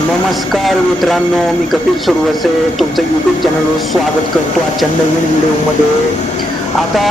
नमस्कार मित्रांनो मी कपिल सुरवसे तुमचं यूट्यूब चॅनलवर स्वागत करतो आजच्या नवीन व्हिडिओमध्ये. आता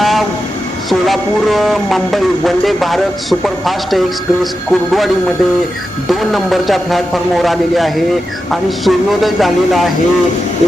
सोलापूर मुंबई वंदे भारत सुपरफास्ट एक्सप्रेस कुर्डवाडीमध्ये दोन नंबरच्या प्लॅटफॉर्मवर आलेली आहे आणि सूर्योदय झालेला आहे.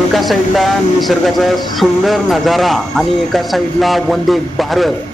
एका साईडला निसर्गाचा सुंदर नजारा आणि एका साईडला वंदे भारत.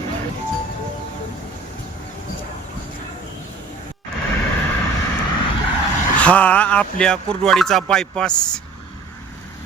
हा आपल्या कुर्डवाडीचा बायपास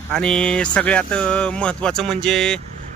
आणि सगळ्यात महत्त्वाचं म्हणजे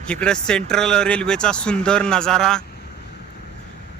इकडं सेंट्रल रेल्वेचा सुंदर नजारा.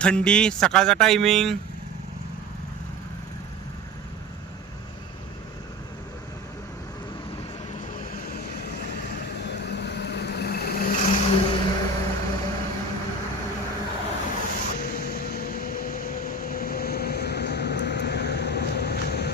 थंडी सकाळचा टायमिंग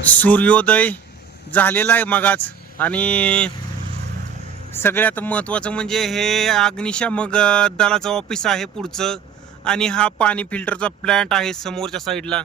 सूर्योदय झालेला आहे मगाच. आणि सगळ्यात महत्त्वाचं म्हणजे हे अग्निशामक दलाचं ऑफिस आहे पुढचं. आणि हा पाणी फिल्टरचा प्लॅन्ट आहे समोरच्या साईडला.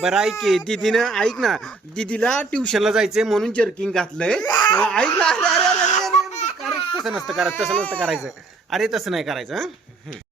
बरं ऐक की दीदीनं ऐक ना दीदीला ट्युशनला जायचंय म्हणून जर्किंग घातलंय. अं, ऐक ना अरे अरे अरे अरे, अरे, म्हणजे अरे, तसं नसतं करायचं तसं नसतं करायचं. अरे तसं नाही करायचं हं?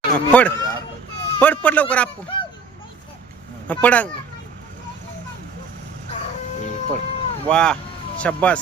हं, पड पड पड लवकर आप हं, पड. हं, पड. वा शब्बास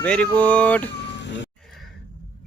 व्हेरी गुड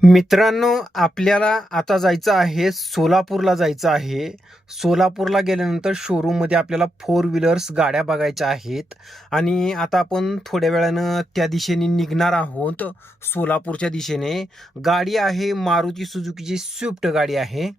मित्रांनो आपल्याला आता जायचं आहे सोलापूरला जायचं आहे. सोलापूरला गेल्यानंतर शोरूममध्ये आपल्याला फोर व्हीलर्स गाड्या बघायच्या आहेत. आणि आता आपण थोड्या वेळानं त्या दिशेने निघणार आहोत सोलापूरच्या दिशेने. गाडी आहे मारुती सुजुकीची स्विफ्ट गाडी आहे.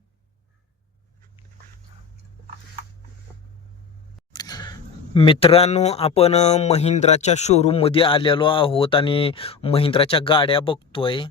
मित्रांनो आपण महिंद्राच्या शोरूममध्ये आलेलो आहोत आणि महिंद्राच्या गाड्या बघतोय.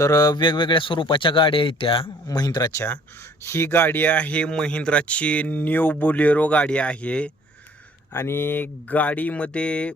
तर वेगवेगळ्या स्वरूपाच्या गाड्या आहेत त्या महिंद्राच्या. ही गाडी आहे महिंद्राची न्यू बोलेरो गाडी आहे. आणि गाडीमध्ये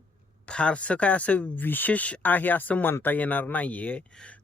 फारसं काय असं विशेष आहे असं म्हणता येणार नाही आहे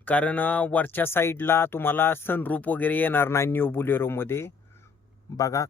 कारण वरच्या साईडला तुम्हाला सनरूप वगैरे येणार नाही न्यू बुलेरोमध्ये. बघा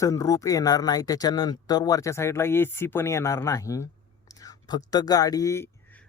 सनरूप येणार नाही. त्याच्यानंतर वरच्या साईडला ए सी पण येणार नाही. फक्त गाडी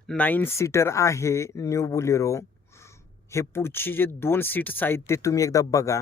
नाईन सीटर आहे न्यू बुलेरो. हे पुढची जे दोन सीट्स आहेत ते तुम्ही एकदा बघा.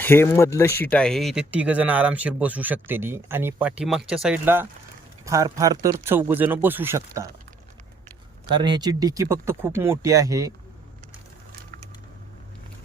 हे मधलं सीट आहे इथे तिघ जण आरामशीर बसू शकतेली आणि पाठीमागच्या साईडला फार फार तर चौघजणं बसू शकतात. कारण ह्याची डिकी फक्त खूप मोठी आहे.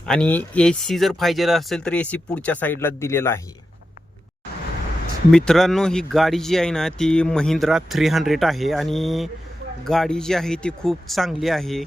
आणि ए सी जर पाहिजे असेल तर ए सी पुढच्या साईडला दिलेला आहे. मित्रांनो ही गाडी जी आहे ना ती महिंद्रा थ्री हंड्रेड आहे आणि गाडी जी आहे ती खूप चांगली आहे.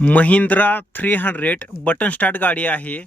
Mahindra three hundred button start गाडी आहे.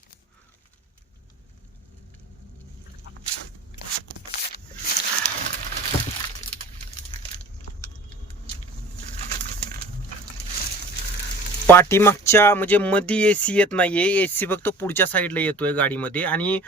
पाठीमागच्या म्हणजे मध्ये ए सी येत नाहीये. ए सी फक्त पुढच्या साईडला येतोय गाडीमध्ये. आणि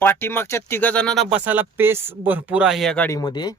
पाठीमागच्या तिघा जणांना बसायला पेस भरपूर आहे या गाडीमध्ये.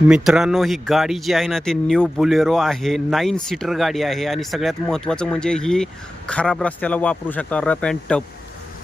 मित्रांनो ही गाडी जी आहे ना ती न्यू बुलेरो आहे. नाईन सीटर गाडी आहे. आणि सगळ्यात महत्त्वाचं म्हणजे ही खराब रस्त्याला वापरू शकता. रप अँड टप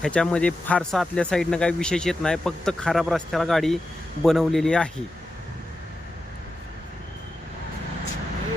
ह्याच्यामध्ये फारसा आतल्या साईडनं काही विशेष येत नाही. फक्त खराब रस्त्याला गाडी बनवलेली आहे.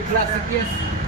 Classic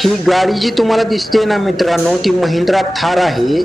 ही गाडी जी तुम्हाला दिसते ना मित्रांनो ती महिंद्रा थार आहे.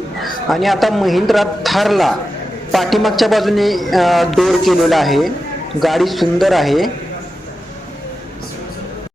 आणि आता महिंद्रा थारला पाठीमागच्या बाजूने डोर केलेला आहे. गाडी सुंदर आहे.